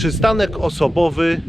Przystanek osobowy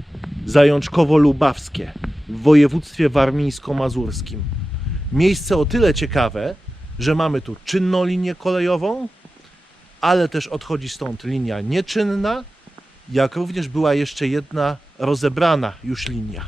Zajączkowo-Lubawskie w województwie warmińsko-mazurskim. Miejsce o tyle ciekawe, że mamy tu czynną linię kolejową, ale też odchodzi stąd linia nieczynna, jak również była jeszcze jedna rozebrana już linia.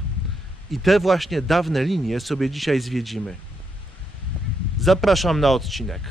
I te właśnie dawne linie sobie dzisiaj zwiedzimy. Zapraszam na odcinek.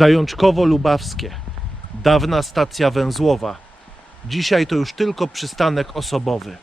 Zajączkowo-Lubawskie. Dawna stacja węzłowa. Dzisiaj to już tylko przystanek osobowy.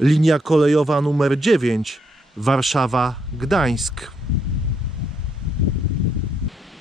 Linia kolejowa numer 9 Warszawa-Gdańsk.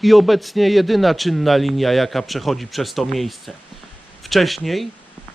I obecnie jedyna czynna linia, jaka przechodzi przez to miejsce. Wcześniej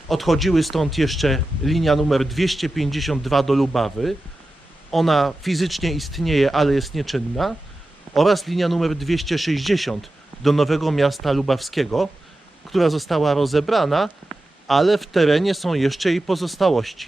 odchodziły stąd jeszcze linia numer 252 do Lubawy. Ona fizycznie istnieje, ale jest nieczynna. Oraz linia numer 260 do Nowego Miasta Lubawskiego, która została rozebrana, ale w terenie są jeszcze jej pozostałości.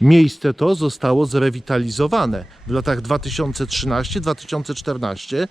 Miejsce to zostało zrewitalizowane w latach 2013-2014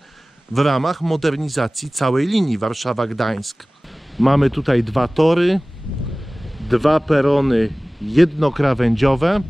w ramach modernizacji całej linii Warszawa-Gdańsk. Mamy tutaj dwa tory, dwa perony jednokrawędziowe.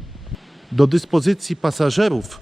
Do dyspozycji pasażerów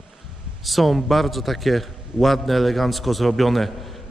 są bardzo takie ładne, elegancko zrobione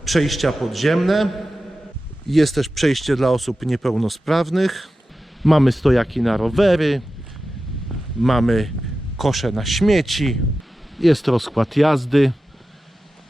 przejścia podziemne. Jest też przejście dla osób niepełnosprawnych. Mamy stojaki na rowery, mamy kosze na śmieci, jest rozkład jazdy,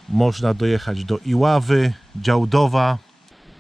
można dojechać do Iławy, Działdowa,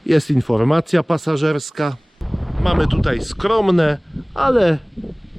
jest informacja pasażerska. Mamy tutaj skromne, ale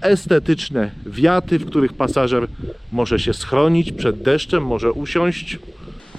estetyczne wiaty, w których pasażer może się schronić przed deszczem, może usiąść.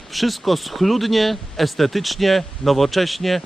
Wszystko schludnie, estetycznie, nowocześnie,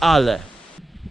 ale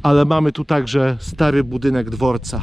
ale mamy tu także stary budynek dworca,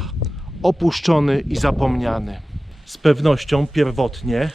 opuszczony i zapomniany. Z pewnością pierwotnie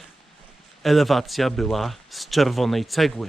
elewacja była z czerwonej cegły.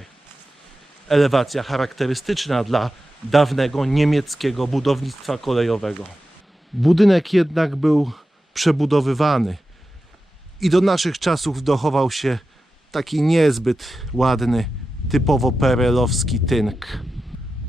Elewacja charakterystyczna dla dawnego niemieckiego budownictwa kolejowego. Budynek jednak był przebudowywany i do naszych czasów dochował się taki niezbyt ładny, typowo perelowski tynk.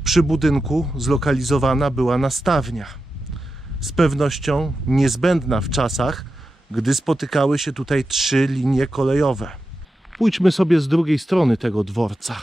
Przy budynku zlokalizowana była nastawnia. Z pewnością niezbędna w czasach, gdy spotykały się tutaj trzy linie kolejowe. Pójdźmy sobie z drugiej strony tego dworca.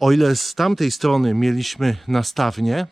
O ile z tamtej strony mieliśmy nastawnię,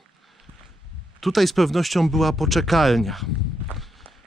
tutaj z pewnością była poczekalnia.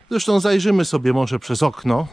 Zresztą zajrzymy sobie może przez okno.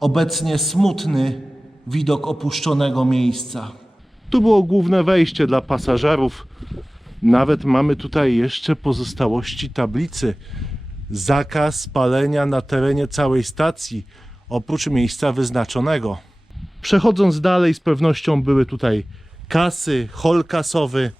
Obecnie smutny widok opuszczonego miejsca. Tu było główne wejście dla pasażerów. Nawet mamy tutaj jeszcze pozostałości tablicy. Zakaz palenia na terenie całej stacji, oprócz miejsca wyznaczonego. Przechodząc dalej, z pewnością były tutaj kasy, hol kasowy.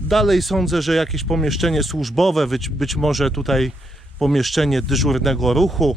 Dalej sądzę, że jakieś pomieszczenie służbowe, być, być może tutaj pomieszczenie dyżurnego ruchu.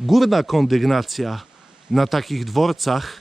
Górna kondygnacja na takich dworcach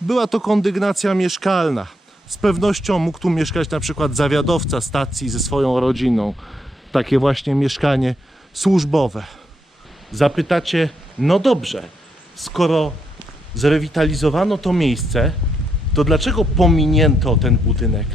była to kondygnacja mieszkalna. Z pewnością mógł tu mieszkać na przykład zawiadowca stacji ze swoją rodziną. Takie właśnie mieszkanie służbowe. Zapytacie, no dobrze, skoro zrewitalizowano to miejsce, to dlaczego pominięto ten budynek?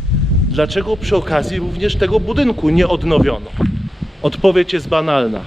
Dlaczego przy okazji również tego budynku nie odnowiono? Odpowiedź jest banalna,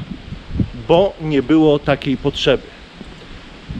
bo nie było takiej potrzeby.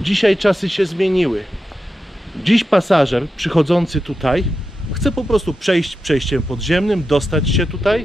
Dzisiaj czasy się zmieniły. Dziś pasażer przychodzący tutaj chce po prostu przejść przejściem podziemnym, dostać się tutaj,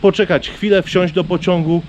poczekać chwilę, wsiąść do pociągu,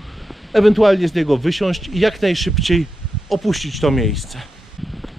ewentualnie z niego wysiąść i jak najszybciej opuścić to miejsce.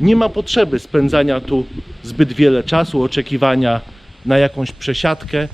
Nie ma potrzeby spędzania tu zbyt wiele czasu, oczekiwania na jakąś przesiadkę,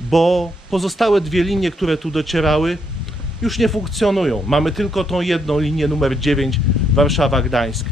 bo pozostałe dwie linie, które tu docierały, już nie funkcjonują. Mamy tylko tą jedną linię numer 9 Warszawa-Gdańsk.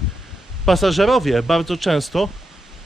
Pasażerowie bardzo często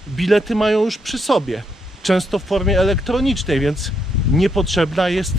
bilety mają już przy sobie, często w formie elektronicznej, więc niepotrzebna jest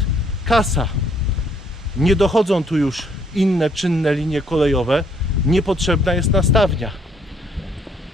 kasa. Nie dochodzą tu już inne czynne linie kolejowe, niepotrzebna jest nastawnia.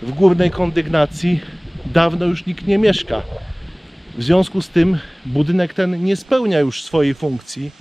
W górnej kondygnacji dawno już nikt nie mieszka. W związku z tym budynek ten nie spełnia już swojej funkcji.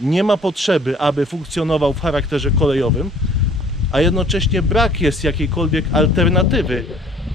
Nie ma potrzeby, aby funkcjonował w charakterze kolejowym, a jednocześnie brak jest jakiejkolwiek alternatywy,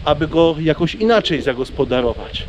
aby go jakoś inaczej zagospodarować.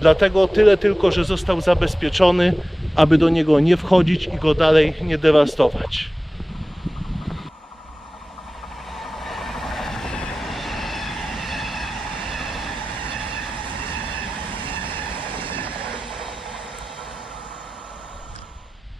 Dlatego tyle tylko, że został zabezpieczony, aby do niego nie wchodzić i go dalej nie dewastować.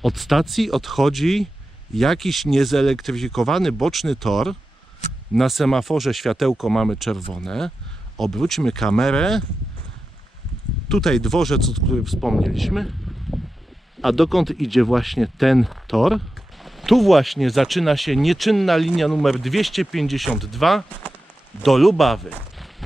Od stacji odchodzi jakiś niezelektryfikowany boczny tor. Na semaforze światełko mamy czerwone. Obróćmy kamerę. Tutaj dworzec, o którym wspomnieliśmy. A dokąd idzie właśnie ten tor? Tu właśnie zaczyna się nieczynna linia numer 252 do Lubawy.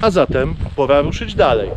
A zatem pora ruszyć dalej.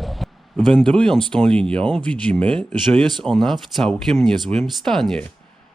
Wędrując tą linią, widzimy, że jest ona w całkiem niezłym stanie.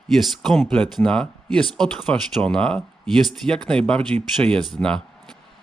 Jest kompletna, jest odchwaszczona, jest jak najbardziej przejezdna.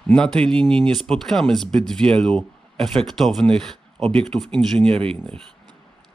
Na tej linii nie spotkamy zbyt wielu efektownych obiektów inżynieryjnych,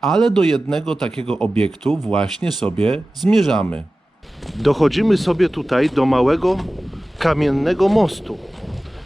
ale do jednego takiego obiektu właśnie sobie zmierzamy. Dochodzimy sobie tutaj do małego kamiennego mostu,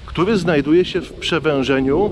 który znajduje się w przewężeniu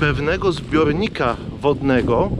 pewnego zbiornika wodnego.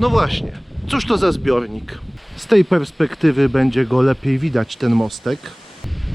No właśnie, cóż to za zbiornik? Z tej perspektywy będzie go lepiej widać, ten mostek.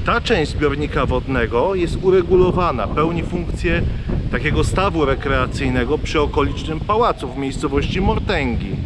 Ta część zbiornika wodnego jest uregulowana, pełni funkcję takiego stawu rekreacyjnego przy okolicznym pałacu w miejscowości Mortęgi.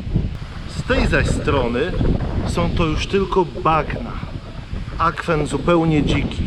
Z tej zaś strony są to już tylko bagna. Akwen zupełnie dziki.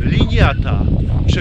Linia ta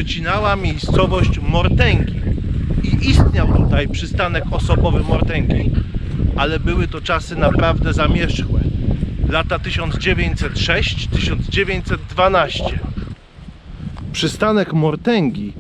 przecinała miejscowość Mortęgi i istniał tutaj przystanek osobowy Mortęgi, ale były to czasy naprawdę zamierzchłe. Lata 1906-1912. Przystanek Mortęgi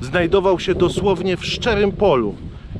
znajdował się dosłownie w szczerym polu,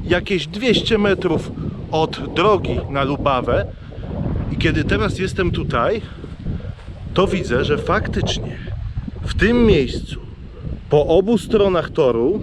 jakieś 200 metrów od drogi na Lubawę. I kiedy teraz jestem tutaj, to widzę, że faktycznie w tym miejscu, po obu stronach toru,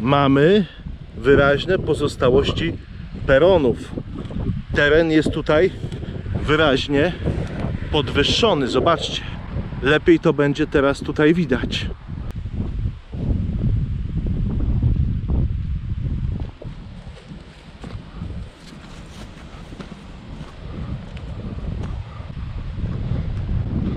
mamy wyraźne pozostałości peronów. Teren jest tutaj wyraźnie podwyższony. Zobaczcie, lepiej to będzie teraz tutaj widać.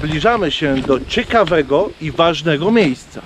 Zbliżamy się do ciekawego i ważnego miejsca.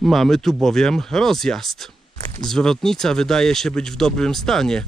Mamy tu bowiem rozjazd. Zwrotnica wydaje się być w dobrym stanie.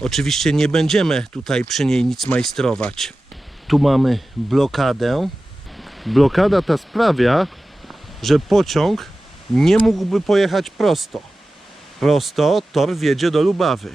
Oczywiście nie będziemy tutaj przy niej nic majstrować. Tu mamy blokadę. Blokada ta sprawia, że pociąg nie mógłby pojechać prosto. Prosto tor wiedzie do Lubawy.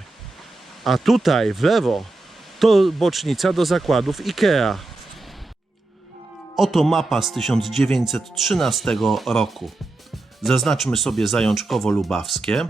A tutaj w lewo to bocznica do zakładów IKEA. Oto mapa z 1913 roku. Zaznaczmy sobie Zajączkowo-Lubawskie.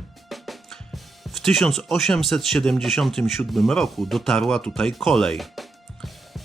W 1877 roku dotarła tutaj kolej.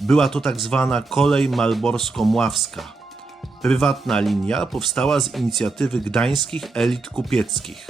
Była to tak zwana kolej malborsko-mławska. Prywatna linia powstała z inicjatywy gdańskich elit kupieckich.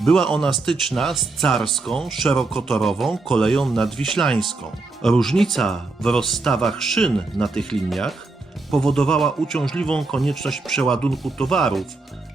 Była ona styczna z carską, szerokotorową koleją nadwiślańską. Różnica w rozstawach szyn na tych liniach powodowała uciążliwą konieczność przeładunku towarów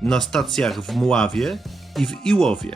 na stacjach w Mławie i w Iłowie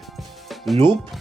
lub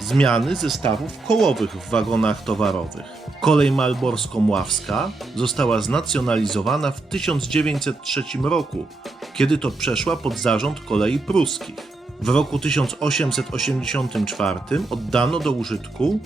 zmiany zestawów kołowych w wagonach towarowych. Kolej malborsko-mławska została znacjonalizowana w 1903 roku, kiedy to przeszła pod zarząd kolei pruskich. W roku 1884 oddano do użytku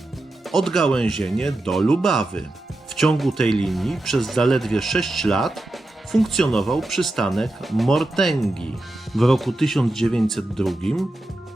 odgałęzienie do Lubawy. W ciągu tej linii przez zaledwie 6 lat funkcjonował przystanek Mortęgi. W roku 1902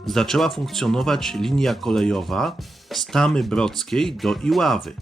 zaczęła funkcjonować linia kolejowa z Tamy Brodzkiej do Iławy.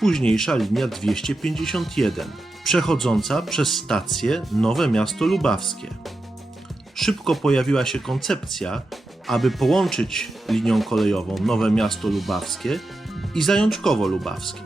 Późniejsza linia 251, przechodząca przez stację Nowe Miasto Lubawskie. Szybko pojawiła się koncepcja, aby połączyć linią kolejową Nowe Miasto Lubawskie i Zajączkowo Lubawskie.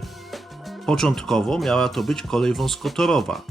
Początkowo miała to być kolej wąskotorowa,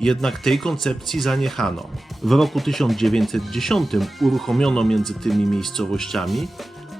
jednak tej koncepcji zaniechano. W roku 1910 uruchomiono między tymi miejscowościami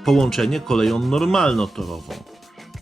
połączenie koleją normalnotorową.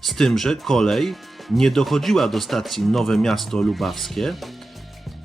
Z tym, że kolej nie dochodziła do stacji Nowe Miasto Lubawskie,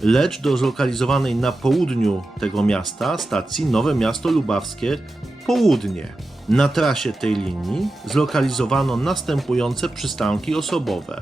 lecz do zlokalizowanej na południu tego miasta stacji Nowe Miasto Lubawskie Południe. Na trasie tej linii zlokalizowano następujące przystanki osobowe: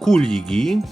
Kuligi,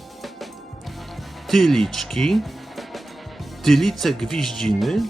Tyliczki, Tylice Gwiździny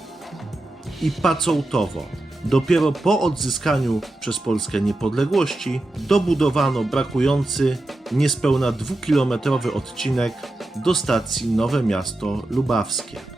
i Pacołtowo. Dopiero po odzyskaniu przez Polskę niepodległości dobudowano brakujący niespełna dwukilometrowy odcinek do stacji Nowe Miasto Lubawskie.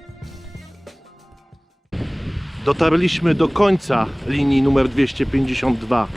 Dotarliśmy do końca linii numer 252.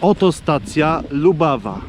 Oto stacja Lubawa.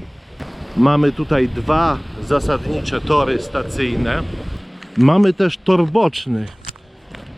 Mamy tutaj dwa zasadnicze tory stacyjne. Mamy też tor boczny,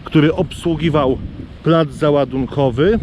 który obsługiwał plac załadunkowy,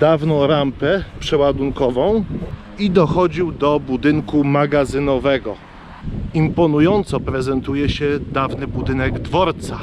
dawną rampę przeładunkową i dochodził do budynku magazynowego. Imponująco prezentuje się dawny budynek dworca.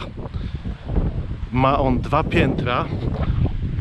Ma on dwa piętra,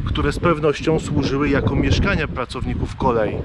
które z pewnością służyły jako mieszkania pracowników kolei.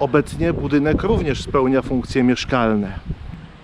Obecnie budynek również spełnia funkcje mieszkalne.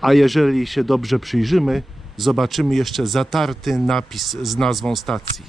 A jeżeli się dobrze przyjrzymy, zobaczymy jeszcze zatarty napis z nazwą stacji.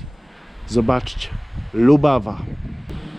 Zobaczcie, Lubawa.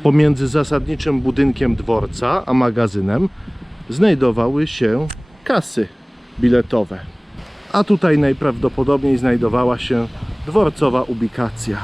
Pomiędzy zasadniczym budynkiem dworca a magazynem znajdowały się kasy biletowe. A tutaj najprawdopodobniej znajdowała się dworcowa ubikacja.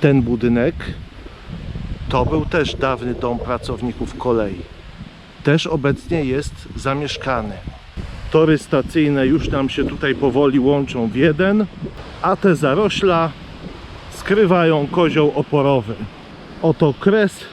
Ten budynek to był też dawny dom pracowników kolei. Też obecnie jest zamieszkany. Tory stacyjne już nam się tutaj powoli łączą w jeden, a te zarośla skrywają kozioł oporowy. Oto kres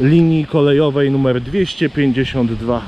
linii kolejowej numer 252.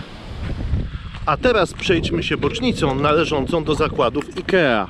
A teraz przejdźmy się bocznicą należącą do zakładów IKEA.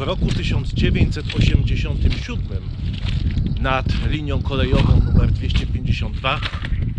W roku 1987 nad linią kolejową numer 252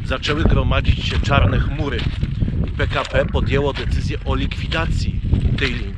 zaczęły gromadzić się czarne chmury. PKP podjęło decyzję o likwidacji tej linii.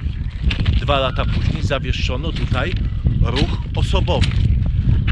Dwa lata później zawieszono tutaj ruch osobowy.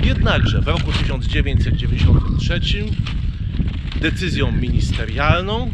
Jednakże w roku 1993 decyzją ministerialną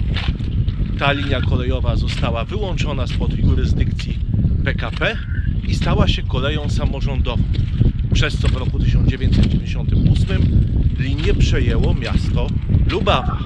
ta linia kolejowa została wyłączona spod jurysdykcji PKP i stała się koleją samorządową. Przez co w roku 1998 linię przejęło miasto Lubawa.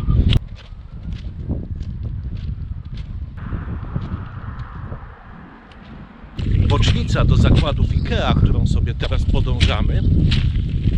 Bocznica do zakładów IKEA, którą sobie teraz podążamy,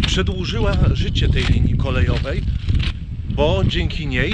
przedłużyła życie tej linii kolejowej, bo dzięki niej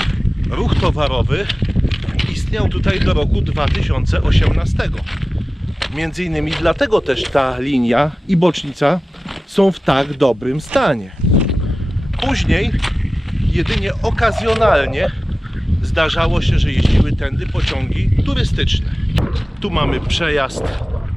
ruch towarowy istniał tutaj do roku 2018. Między innymi dlatego też ta linia i bocznica są w tak dobrym stanie. Później jedynie okazjonalnie zdarzało się, że jeździły tędy pociągi turystyczne. Tu mamy przejazd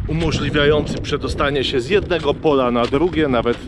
umożliwiający przedostanie się z jednego pola na drugie, nawet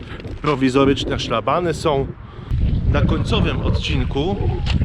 prowizoryczne szlabany są. Na końcowym odcinku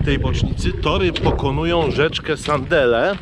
tej bocznicy tory pokonują rzeczkę Sandele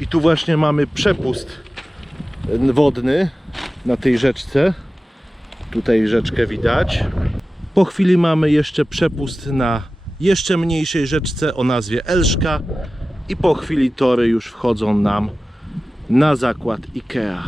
i tu właśnie mamy przepust wodny na tej rzeczce. Tutaj rzeczkę widać. Po chwili mamy jeszcze przepust na jeszcze mniejszej rzeczce o nazwie Elszka i po chwili tory już wchodzą nam na zakład IKEA.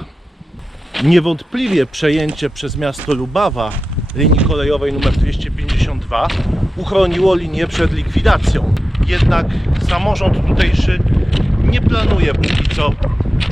Niewątpliwie przejęcie przez miasto Lubawa linii kolejowej nr 252 uchroniło linię przed likwidacją. Jednak samorząd tutejszy nie planuje póki co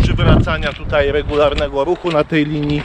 przywracania tutaj regularnego ruchu na tej linii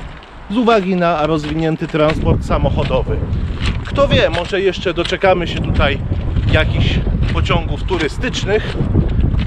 z uwagi na rozwinięty transport samochodowy. Kto wie, może jeszcze doczekamy się tutaj jakichś pociągów turystycznych,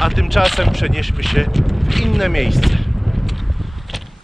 a tymczasem przenieśmy się w inne miejsce.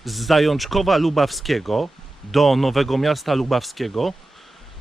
Z Zajączkowa Lubawskiego do Nowego Miasta Lubawskiego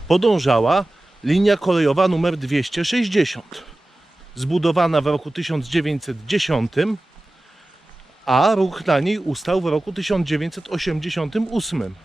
podążała linia kolejowa numer 260, zbudowana w roku 1910, a ruch na niej ustał w roku 1988.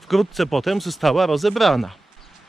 Wkrótce potem została rozebrana.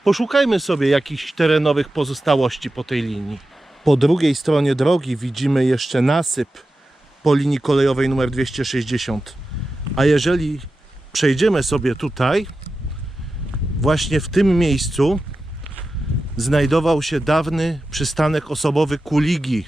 Poszukajmy sobie jakichś terenowych pozostałości po tej linii. Po drugiej stronie drogi widzimy jeszcze nasyp po linii kolejowej numer 260. A jeżeli przejdziemy sobie tutaj, właśnie w tym miejscu znajdował się dawny przystanek osobowy Kuligi.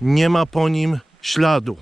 nie ma po nim śladu.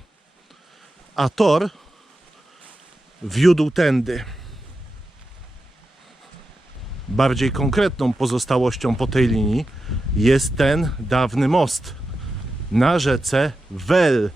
A tor wiódł tędy. Bardziej konkretną pozostałością po tej linii jest ten dawny most na rzece Wel.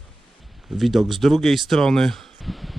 Widok z drugiej strony,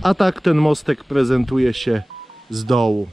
a tak ten mostek prezentuje się z dołu.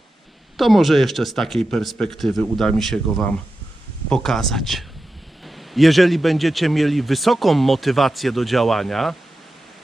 To może jeszcze z takiej perspektywy uda mi się go Wam pokazać. Jeżeli będziecie mieli wysoką motywację do działania,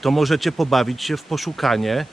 to możecie pobawić się w poszukanie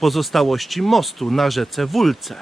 pozostałości mostu na rzece Wólce.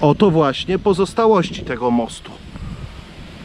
Oto właśnie pozostałości tego mostu.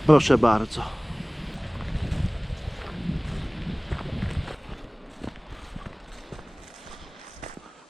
Proszę bardzo.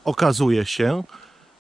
Okazuje się,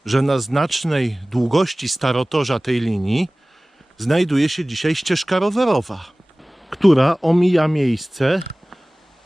że na znacznej długości starotorza tej linii znajduje się dzisiaj ścieżka rowerowa, która omija miejsce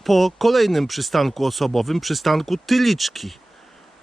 po kolejnym przystanku osobowym, przystanku Tyliczki,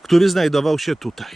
który znajdował się tutaj.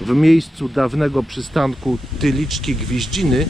W miejscu dawnego przystanku Tyliczki Gwiździny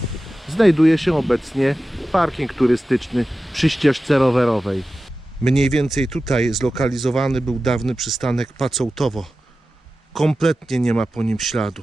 znajduje się obecnie parking turystyczny przy ścieżce rowerowej. Mniej więcej tutaj zlokalizowany był dawny przystanek Pacołtowo. Kompletnie nie ma po nim śladu.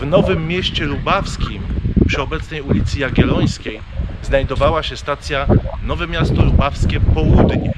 W Nowym Mieście Lubawskim, przy obecnej ulicy Jagiellońskiej, znajdowała się stacja Nowe Miasto Lubawskie Południe,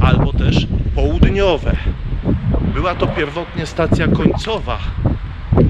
albo też Południowe. Była to pierwotnie stacja końcowa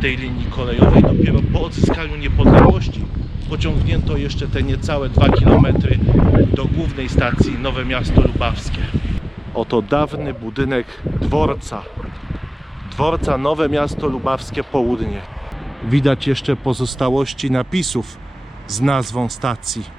tej linii kolejowej. Dopiero po odzyskaniu niepodległości pociągnięto jeszcze te niecałe 2 km do głównej stacji Nowe Miasto Lubawskie. Oto dawny budynek dworca. Dworca Nowe Miasto Lubawskie Południe. Widać jeszcze pozostałości napisów z nazwą stacji.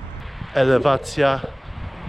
Elewacja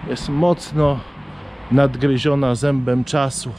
jest mocno nadgryziona zębem czasu.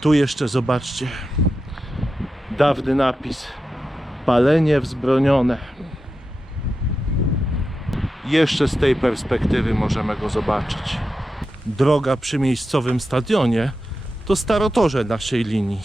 Tu jeszcze zobaczcie dawny napis palenie wzbronione. Jeszcze z tej perspektywy możemy go zobaczyć. Droga przy miejscowym stadionie to starotorze naszej linii.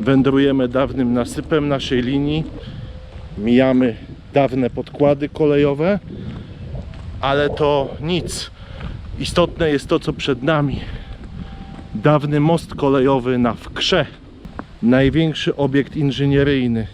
Wędrujemy dawnym nasypem naszej linii, mijamy dawne podkłady kolejowe, ale to nic. Istotne jest to, co przed nami. Dawny most kolejowy na Wkrze największy obiekt inżynieryjny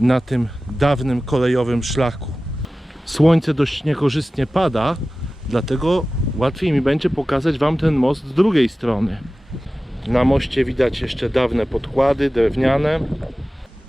na tym dawnym kolejowym szlaku. Słońce dość niekorzystnie pada, dlatego łatwiej mi będzie pokazać Wam ten most z drugiej strony. Na moście widać jeszcze dawne podkłady drewniane,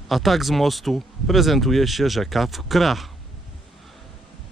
a tak z mostu prezentuje się rzeka Wkra.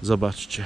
Zobaczcie.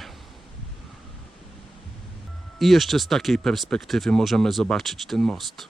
I jeszcze z takiej perspektywy możemy zobaczyć ten most.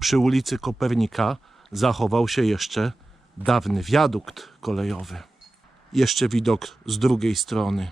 Przy ulicy Kopernika zachował się jeszcze dawny wiadukt kolejowy. Jeszcze widok z drugiej strony.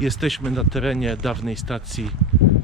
Jesteśmy na terenie dawnej stacji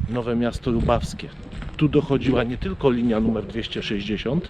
Nowe Miasto Lubawskie. Tu dochodziła nie tylko linia numer 260,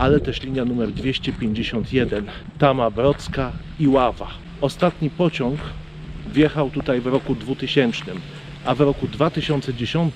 ale też linia numer 251, Tama Brodzka i Ława. Ostatni pociąg wjechał tutaj w roku 2000, a w roku 2010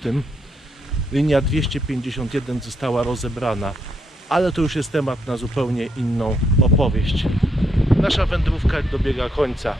linia 251 została rozebrana, ale to już jest temat na zupełnie inną opowieść. Nasza wędrówka dobiega końca.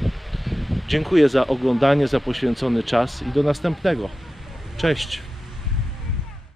Dziękuję za oglądanie, za poświęcony czas i do następnego. Cześć!